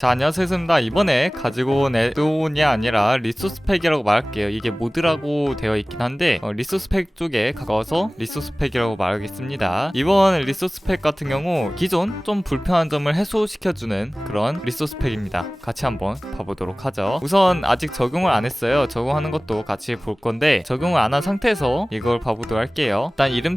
자 안녕하세요. 습니다 이번에 가지고 온 에드온이 아니라 리소스 팩이라고 말할게요. 이게 모드라고 되어 있긴 한데 어, 리소스 팩 쪽에 가까워서 리소스 팩이라고 말하겠습니다. 이번 리소스 팩 같은 경우 기존 좀 불편한 점을 해소시켜주는 그런 리소스 팩입니다. 같이 한번 봐보도록 하죠. 우선 아직 적용을 안 했어요. 적용하는 것도 같이 볼 건데 적용을 안 한 상태에서 이걸 봐보도록 할게요. 일단 이름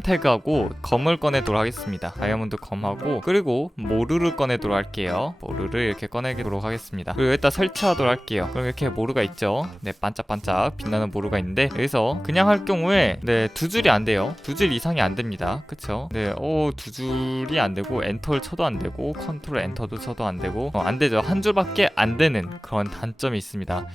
태그하고 검을 꺼내도록 하겠습니다. 다이아몬드 검하고 그리고 모르를 꺼내도록 할게요. 모르를 이렇게 꺼내 도록 하겠습니다. 그리고 여기다 설치하도록 할게요. 그럼 이렇게 모르가 있죠? 네 반짝반짝 빛나는 모르가 있는데 여기서 그냥 할 경우에 네두 줄이 안 돼요. 두 줄 이상이 안 됩니다. 그쵸? 네오두 줄이 안 되고 엔터를 쳐도 안 되고 컨트롤 엔터도 쳐도 안 되고 어, 안 되죠. 한 줄밖에 안 되는 그런 단점이 있습니다.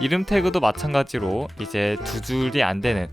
이름 태그도 마찬가지로 이제 두 줄이 안 되는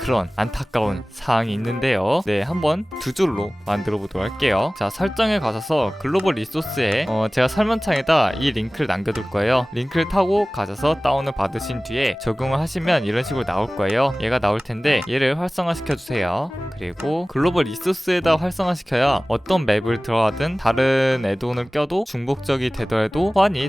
그런 안타까운 사항이 있는데요. 네, 한번 두 줄로 만들어 보도록 할게요. 자, 설정에 가셔서 글로벌 리소스에 어, 제가 설문창에다 이 링크를 남겨둘 거예요. 링크를 타고 가셔서 다운을 받으신 뒤에 적용을 하시면 이런 식으로 나올 거예요. 얘가 나올 텐데 얘를 활성화 시켜 주세요. 그리고 글로벌 리소스에다 활성화 시켜야 어떤 맵을 들어가든 다른 애드온을 껴도 중복적이 되더라도 호환이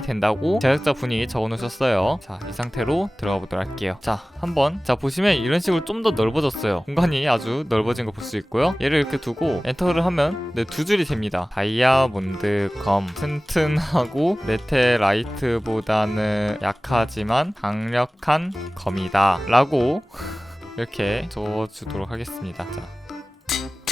된다고 제작자 분이 적어놓으셨어요. 자, 이 상태로 들어가 보도록 할게요. 자, 한번 자 보시면 이런 식으로 좀 더 넓어졌어요. 공간이 아주 넓어진 거 볼 수 있고요. 얘를 이렇게 두고 엔터를 하면 네, 두 줄이 됩니다. 다이아몬드 검 튼튼하고 메테라이트보다는 약하지만 강력한 검이다. 라고 이렇게 적어주도록 하겠습니다. 자.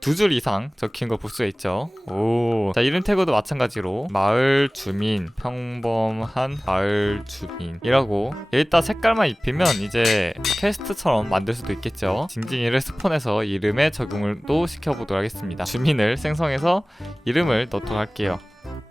두 줄 이상 적힌 거 볼 수 있죠. 오. 자, 이름 태그도 마찬가지로 마을 주민, 평범한 마을 주민이라고 여기다 색깔만 입히면 이제 퀘스트처럼 만들 수도 있겠죠. 징징이를 스폰해서 이름에 적용을 또 시켜보도록 하겠습니다. 주민을 생성해서 이름을 넣도록 할게요.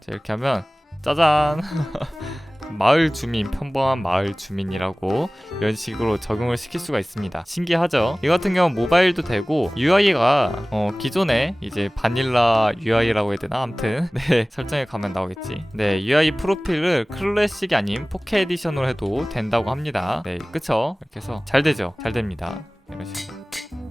자, 이렇게 하면 짜잔. 마을 주민, 평범한 마을 주민이라고 이런 식으로 적용을 시킬 수가 있습니다. 신기하죠? 이 같은 경우 모바일도 되고 UI가 어, 기존에 이제 바닐라 UI라고 해야 되나? 아무튼 네 설정에 가면 나오겠지. 네 UI 프로필을 클래식이 아닌 4K 에디션으로 해도 된다고 합니다. 네 그쵸? 이렇게 해서 잘 되죠? 잘 됩니다. 이런 식으로.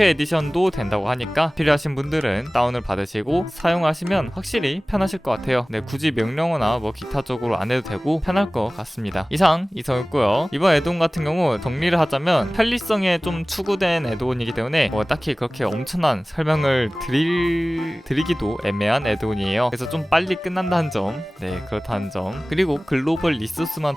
4K 에디션도 된다고 하니까 필요하신 분들은 다운을 받으시고 사용하시면 확실히 편하실 것 같아요. 네, 굳이 명령어나 뭐 기타 쪽으로 안 해도 되고 편할 것 같습니다. 이상 이성이었고요. 이번 애드온 같은 경우 정리를 하자면 편리성에 좀 추구된 애드온이기 때문에 뭐 딱히 그렇게 엄청난 설명을 드릴 드리기도 애매한 애드온이에요. 그래서 좀 빨리 끝난다는 점, 네 그렇다는 점. 그리고 글로벌 리소스만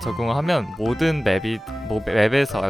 적용을 하면 모든 맵이 뭐 맵에서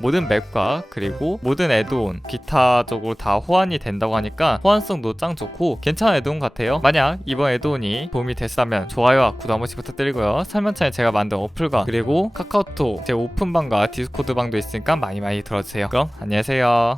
모든 맵과 그리고 모든 애드온 기타 쪽으로 다 호환이 된다고 하니까 호환성도 짱 좋고 괜찮은 애드온 같아요. 만약 이번 애드온이 도움이 됐다면 좋아요와 구독 한 번씩 부탁드리고요. 설명창에 제가 만든 어플과 그리고 카카오톡 제 오픈방과 디스코드방도 있으니까 많이 많이 들어주세요. 그럼 안녕히 계세요.